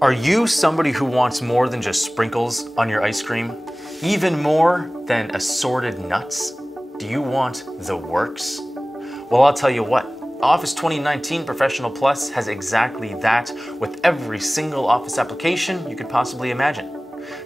Are you somebody who wants more than just sprinkles on your ice cream? Even more than assorted nuts? Do you want the works? Well, I'll tell you what, Office 2019 Professional Plus has exactly that with every single Office application you could possibly imagine.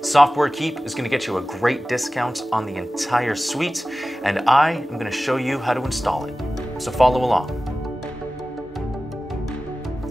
Software Keep is going to get you a great discount on the entire suite, and I am going to show you how to install it. So follow along.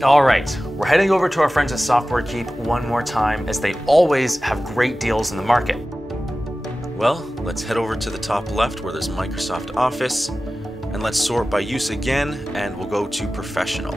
All right, we're heading over to our friends at Software Keep one more time as they always have great deals in the market. Well, let's head over to the top left where there's Microsoft Office and let's sort by use again and we'll go to Professional.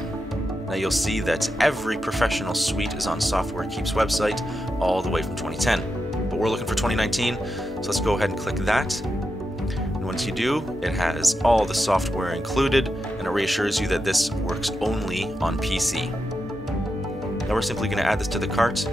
Now you'll see that every professional suite is on Software Keep's website all the way from 2010. But we're looking for 2019, so let's go ahead and click that. And once you do, it has all the software included and it reassures you that this works only on PC. Now we're simply going to add this to the cart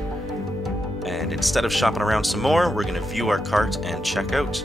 and instead of shopping around some more, we're going to view our cart and check out.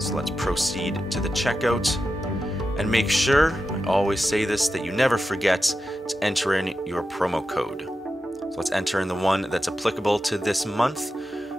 So let's proceed to the checkout and make sure, I always say this, that you never forget to enter in your promo code. So let's enter in the one that's applicable to this month.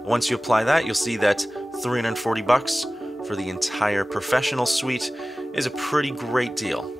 Once you apply that, you'll see that 340 bucks for the entire professional suite is a pretty great deal.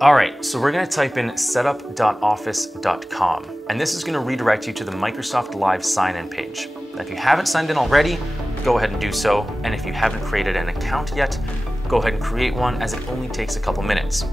All right, so we're gonna type in setup.office.com, and this is gonna redirect you to the Microsoft Live sign-in page. Now, if you haven't signed in already, go ahead and do so, and if you haven't created an account yet, go ahead and create one as it only takes a couple minutes.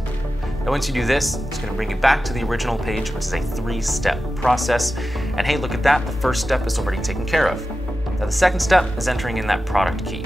Now once you do this, it's gonna bring you back to the original page, which is a three-step process. And hey, look at that, the first step is already taken care of. Now the second step is entering in that product key.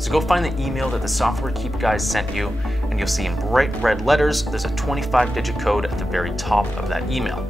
So go find the email that the Software Keep guys sent you, and you'll see in bright red letters, there's a 25 digit code at the very top of that email.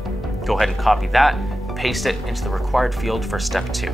Go ahead and copy that, paste it into the required field for step two.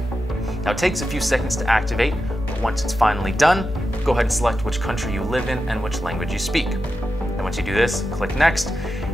Now it takes a few seconds to activate, but once it's finally done, go ahead and select which country you live in and which language you speak. And once you do this, click next,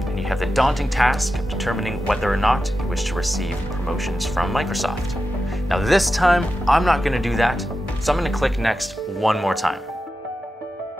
and you have the daunting task of determining whether or not you wish to receive promotions from Microsoft. Now this time, I'm not gonna do that, so I'm gonna click next one more time.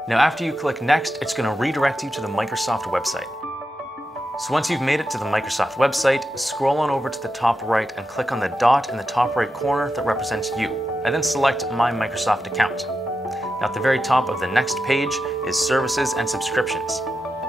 Now after you click next, it's gonna redirect you to the Microsoft website. So once you've made it to the Microsoft website, scroll on over to the top right and click on the dot in the top right corner that represents you, I then select My Microsoft Account. Now at the very top of the next page is Services and Subscriptions.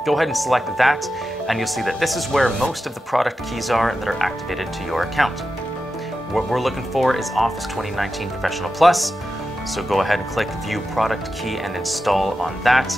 Go ahead and select that, and you'll see that this is where most of the product keys are that are activated to your account. What we're looking for is Office 2019 Professional Plus, so go ahead and click View Product Key and install on that.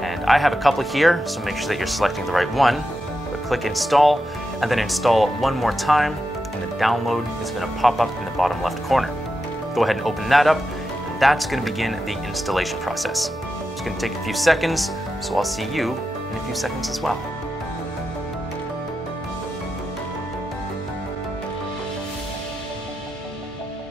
And I have a couple here, so make sure that you're selecting the right one. But click Install, and then install one more time, and the download is gonna pop up in the bottom left corner. Go ahead and open that up, and that's gonna begin the installation process. It's gonna take a few seconds, so I'll see you in a few seconds as well.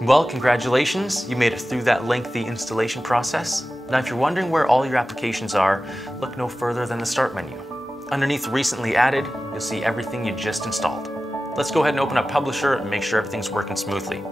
Well, congratulations, you made it through that lengthy installation process. Now, if you're wondering where all your applications are, look no further than the Start menu. Underneath Recently Added, you'll see everything you just installed. Let's go ahead and open up Publisher and make sure everything's working smoothly.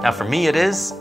Now, for me, it is,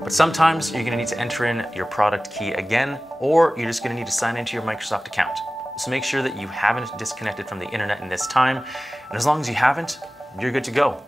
but sometimes you're gonna need to enter in your product key again, or you're just gonna need to sign into your Microsoft account. So make sure that you haven't disconnected from the internet in this time, and as long as you haven't, you're good to go.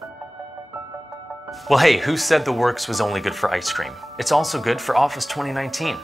Well, hey, who said the works was only good for ice cream? It's also good for Office 2019.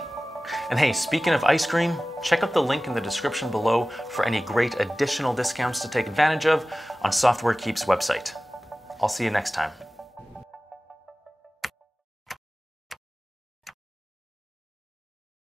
And hey, speaking of ice cream, check out the link in the description below for any great additional discounts to take advantage of on Software Keep's website. I'll see you next time.